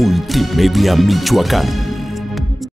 Multimedia Michoacán.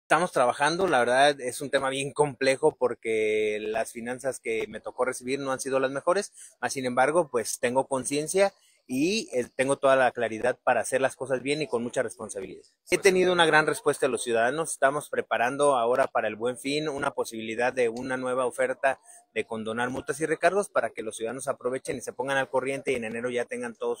Estamos trabajando, la verdad es un tema bien complejo porque las finanzas que me tocó recibir no han sido las mejores, mas sin embargo, pues tengo conciencia y eh, tengo toda la claridad para hacer las cosas bien y con mucha responsabilidad. He tenido una gran respuesta de los ciudadanos, estamos preparando ahora para el buen fin una posibilidad de una nueva oferta de condonar multas y recargos para que los ciudadanos aprovechen y se pongan al corriente y en enero ya tengan todos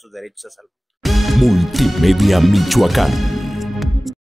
sus derechos a salvo. Multimedia Michoacán.